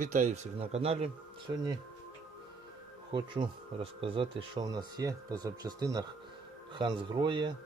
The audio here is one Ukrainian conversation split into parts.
Вітаю всіх на каналі. Сьогодні хочу розказати, що в нас є по запчастинах Хансгроє,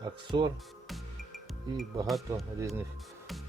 Аксор і багато різних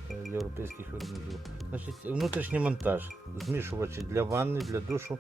е, європейських виробників. Значить, внутрішній монтаж. Змішувачі для ванни, для душу,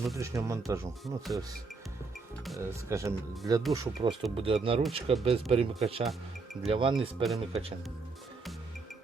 внутрішнього монтажу. Ну, це, е, скажімо, для душу просто буде одна ручка без перемикача, для ванни з перемикачем.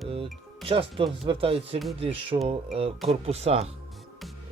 Е, Часто звертаються люди, що е, корпуса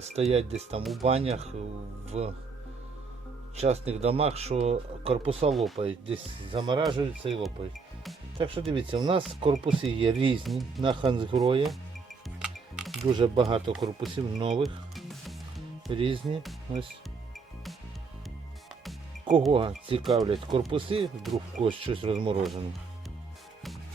стоять десь там у банях, в частних домах, що корпуса лопають, десь заморажуються і лопають. Так що дивіться, у нас корпуси є різні на Хансгрої. Дуже багато корпусів нових, різні. Ось. Кого цікавлять корпуси, вдруг в когось щось розморожене.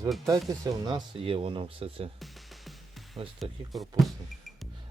Звертайтеся, у нас є воно все це. Ось такі корпуси.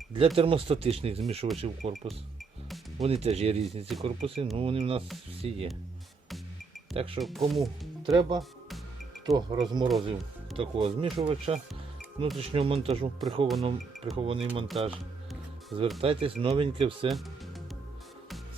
Для термостатичних змішувачів корпус. Вони теж є різні ці корпуси, ну вони в нас всі є. Так що кому треба, хто розморозив такого змішувача внутрішнього монтажу, прихований монтаж, звертайтесь, новеньке все.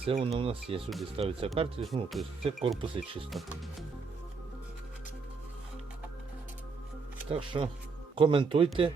Це воно у нас є. Сюди ставиться картридж, ну тобто це корпуси чисто. Так що коментуйте,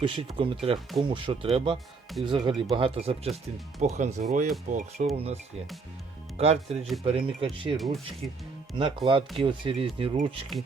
пишіть в коментарях, кому що треба. І взагалі багато запчастин по ханзгрої, по аксору у нас є. Картриджі, перемикачі, ручки, накладки, оці різні ручки,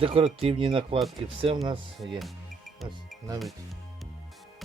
декоративні накладки, все в нас є. Ось навіть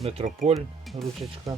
метрополь ручечка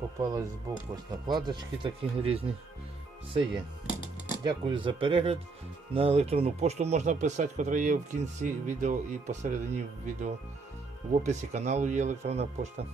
попалась з боку, ось накладочки такі різні. Все є. Дякую за перегляд. На електронну пошту можна писати, яка є в кінці відео і посередині відео. В описі каналу є електронна пошта.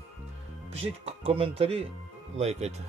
Пишіть коментарі, лайкайте.